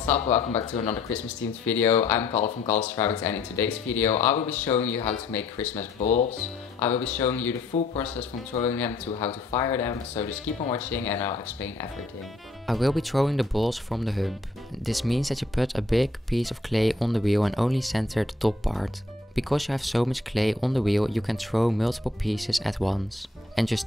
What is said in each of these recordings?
What's up? Welcome back to another Christmas themed video. I'm Calder from Calder's Rabbit and in today's video I will be showing you how to make Christmas balls. I will be showing you the full process from throwing them to how to fire them, so just keep on watching and I'll explain everything. I will be throwing the balls from the hump. This means that you put a big piece of clay on the wheel and only center the top part. Because you have so much clay on the wheel you can throw multiple pieces at once. And just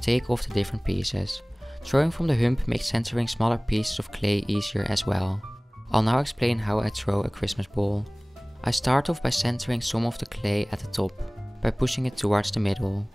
take off the different pieces. Throwing from the hump makes centering smaller pieces of clay easier as well. I'll now explain how I throw a Christmas ball. I start off by centering some of the clay at the top, by pushing it towards the middle.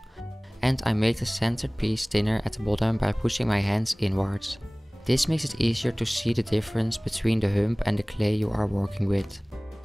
And I make the centered piece thinner at the bottom by pushing my hands inwards. This makes it easier to see the difference between the hump and the clay you are working with.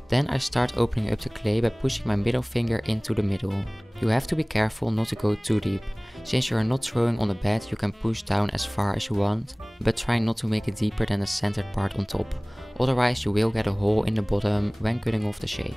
Then I start opening up the clay by pushing my middle finger into the middle. You have to be careful not to go too deep. Since you are not throwing on the bat you can push down as far as you want, but try not to make it deeper than the centered part on top, otherwise you will get a hole in the bottom when cutting off the shape.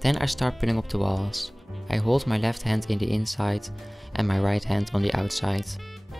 Then I start putting up the walls. I hold my left hand in the inside and my right hand on the outside.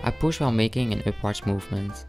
I push while making an upwards movement.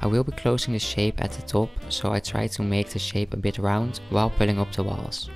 I will be closing the shape at the top, so I try to make the shape a bit round while pulling up the walls.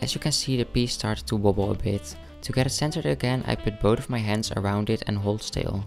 As you can see the piece started to wobble a bit. To get it centered again I put both of my hands around it and hold still.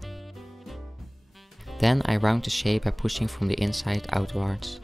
Then I round the shape by pushing from the inside outwards.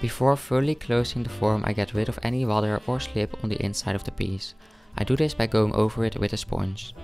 Before fully closing the form I get rid of any water or slip on the inside of the piece. I do this by going over it with a sponge.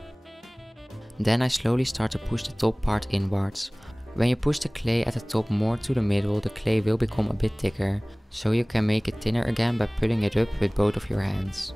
Then I slowly start to push the top part inwards. When you push the clay at the top more to the middle, the clay will become a bit thicker, so you can make it thinner again by pulling it up with both of your hands.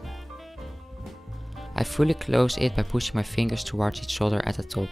I fully close it by pushing my fingers towards each other at the top.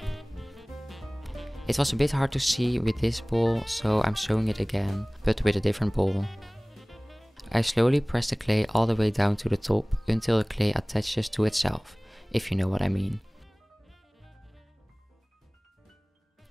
It was a bit hard to see with this ball, so I'm showing it again, but with a different ball. I slowly press the clay all the way down to the top until the clay attaches to itself, if you know what I mean.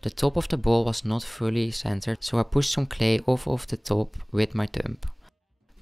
The top of the ball was not fully centered, so I pushed some clay off of the top with my thumb.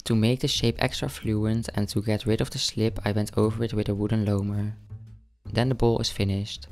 To make the shape extra fluent and to get rid of the slip I went over it with a wooden loamer. Then the ball is finished.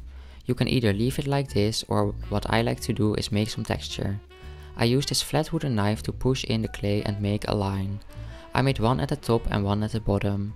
You can either leave it like this or what I like to do is make some texture. I use this flat wooden knife to push in the clay and make a line. I made one at the top and one at the bottom.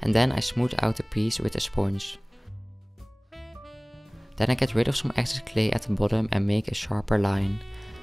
And then I smooth out the piece with a sponge. Then I get rid of some excess clay at the bottom and make a sharper line.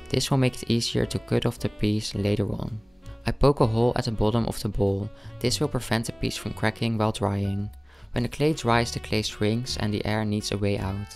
This will make it easier to cut off the piece later on. I poke a hole at the bottom of the bowl. This will prevent the piece from cracking while drying. When the clay dries the clay shrinks and the air needs a way out.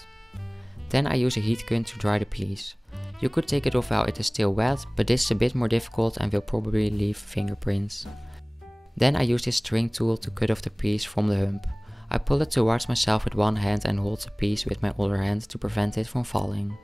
Then I use a heat gun to dry the piece. You could take it off while it is still wet, but this is a bit more difficult and will probably leave fingerprints. Then I use this string tool to cut off the piece from the hump. I pull it towards myself with one hand and hold the piece with my other hand to prevent it from falling.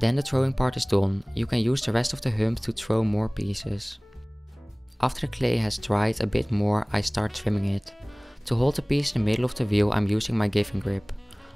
Then the throwing part is done. You can use the rest of the hump to throw more pieces. After the clay has dried a bit more, I start trimming it. To hold the piece in the middle of the wheel I'm using my Giffin Grip.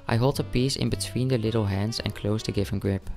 I hold the piece in between the little hands and close the Giffin Grip.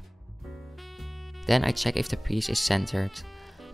Then I check if the piece is centered.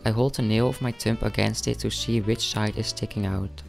I hold the nail of my thumb against it to see which side is sticking out.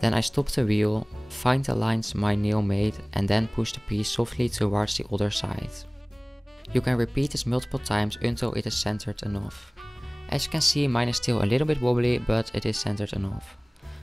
Then I stop the wheel, find the lines my nail made and then push the piece softly towards the other side. You can repeat this multiple times until it is centered enough. As you can see mine is still a little bit wobbly but it is centered enough.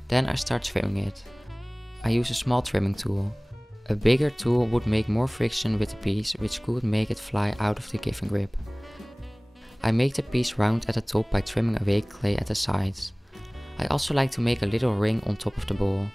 Then I start trimming it. I use a small trimming tool. A bigger tool would make more friction with the piece which could make it fly out of the Giffin Grip. I make the piece round at the top by trimming away clay at the sides. I also like to make a little ring on top of the ball.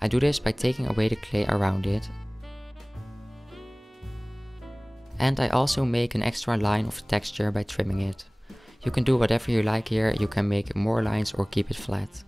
I do this by taking away the clay around it. And I also make an extra line of texture by trimming it. You can do whatever you like here, you can make more lines or keep it flat.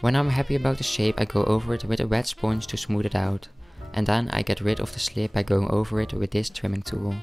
When I'm happy about the shape I go over it with a wet sponge to smooth it out. And then I get rid of the slip by going over it with this trimming tool.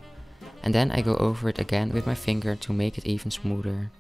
And then I go over it again with my finger to make it even smoother.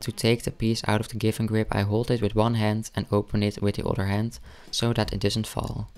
To take the piece out of the Giffin Grip I hold it with one hand and open it with the other hand so that it doesn't fall.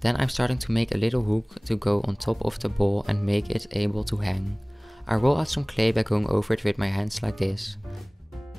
Then I'm starting to make a little hook to go on top of the ball and make it able to hang. I roll out some clay by going over it with my hands like this.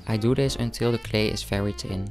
I do this until the clay is very thin.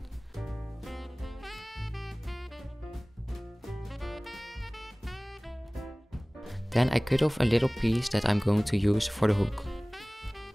Then I cut off a little piece that I'm going to use for the hook.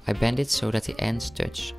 I bend it so that the ends touch.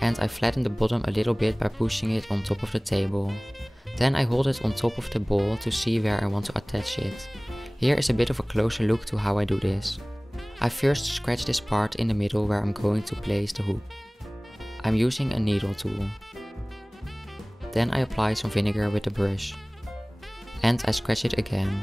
And I flatten the bottom a little bit by pushing it on top of the table. Then I hold it on top of the ball to see where I want to attach it. Here is a bit of a closer look to how I do this. I first scratch this part in the middle where I'm going to place the hook. I'm using a needle tool. Then I apply some vinegar with a brush. And I scratch it again.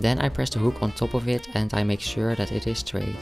Then I press the hook on top of it and I make sure that it is straight.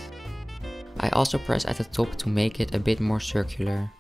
I also press at the top to make it a bit more circular.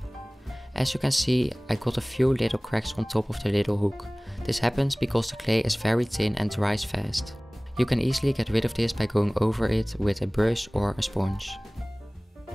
As you can see, I got a few little cracks on top of the little hook. This happens because the clay is very thin and dries fast. You can easily get rid of this by going over it with a brush or a sponge.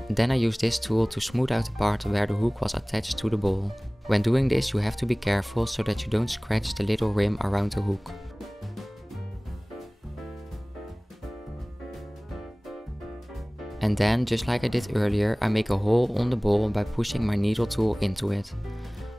Then I use this tool to smooth out the part where the hook was attached to the ball. When doing this you have to be careful so that you don't scratch the little rim around the hook. And then, just like I did earlier, I make a hole on the ball by pushing my needle tool into it.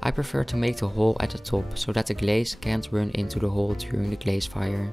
I prefer to make the hole at the top so that the glaze can't run into the hole during the glaze fire.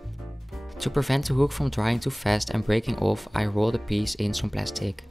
To prevent the hook from drying too fast and breaking off, I roll the piece in some plastic.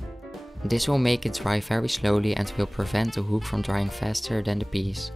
This will make it dry very slowly and will prevent the hook from drying faster than the piece.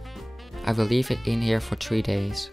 I will leave it in here for 3 days.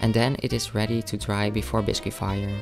And then it is ready to dry before biscuit fire.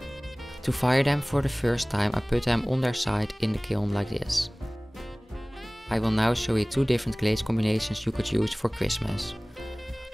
To fire them for the first time I put them on their side in the kiln like this. I will now show you two different glaze combinations you could use for Christmas.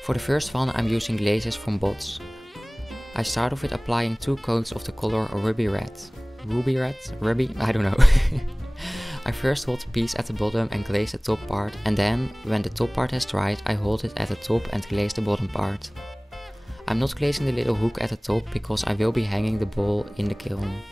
For the first one I'm using glazes from Botz. I start off with applying two coats of the color Ruby Red. Ruby Red? Ruby? I don't know. I first hold the piece at the bottom and glaze the top part and then, when the top part has dried, I hold it at the top and glaze the bottom part. I'm not glazing the little hook at the top because I will be hanging the ball in the kiln.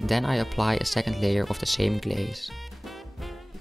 Then I apply a second layer of the same glaze.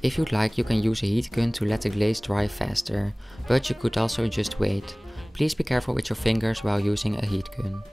If you'd like you can use a heat gun to let the glaze dry faster, but you could also just wait. Please be careful with your fingers while using a heat gun.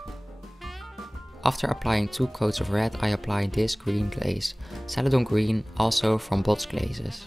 After applying two coats of red I apply this green glaze, Celadon Green, also from Botz Glazes.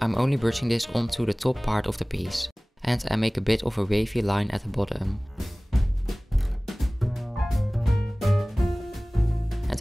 I'm only brushing this onto the top part of the piece and I make a bit of a wavy line at the bottom.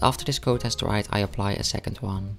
After this coat has dried I apply a second one.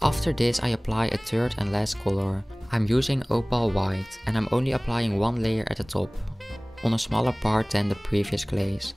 After this I apply a third and last color. I'm using opal white and I'm only applying one layer at the top, on a smaller part than the previous glaze.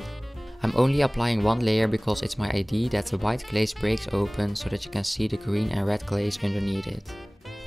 I'm only applying one layer because it's my idea that the white glaze breaks open so that you can see the green and red glaze underneath it.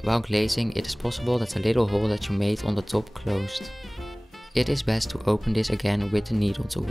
While glazing, it is possible that the little hole that you made on the top closed. It is best to open this again with the needle tool.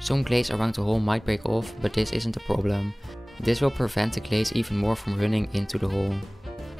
Some glaze around the hole might break off, but this isn't a problem. This will prevent the glaze even more from running into the hole.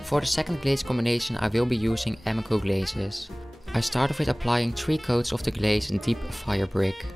For the second glaze combination I will be using Amaco glazes. I start with applying 3 coats of the glaze in deep fire brick.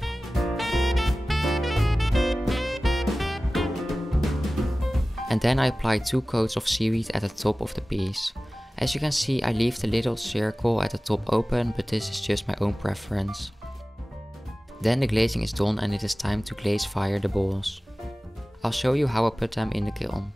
and then I apply 2 coats of seaweed at the top of the piece. As you can see I leave the little circle at the top open but this is just my own preference. Then the glazing is done and it is time to glaze fire the balls. I'll show you how I put them in the kiln.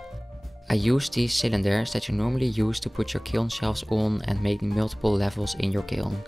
I use these cylinders that you normally use to put your kiln shelves on and make multiple levels in your kiln.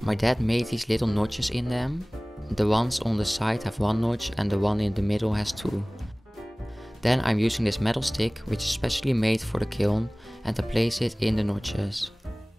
My dad made these little notches in them. The ones on the side have one notch and the one in the middle has two. Then I'm using this metal stick which is specially made for the kiln and I place it in the notches.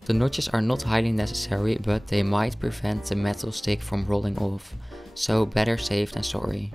The notches are not highly necessary but they might prevent the metal stick from rolling off, so better safe than sorry.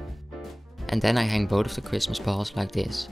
And then I hang both of the Christmas balls like this.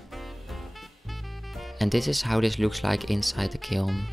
And this is how this looks like inside the kiln.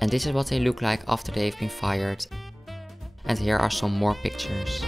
And this is what they look like after they've been fired. And here are some more pictures.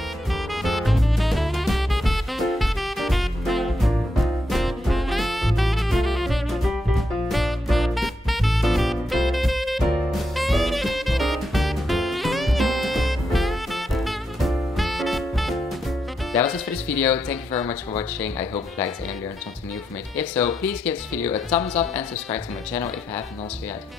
Video. Thank you very much for watching. I hope you liked it and learned something new from it. If so, please give this video a thumbs up and subscribe to my channel if you haven't done so yet.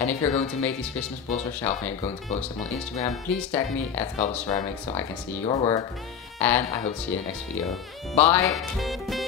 And if you're going to make these Christmas balls yourself and you're going to post them on Instagram, please tag me at Ceramics so I can see your work. And I hope to see you in the next video. Bye!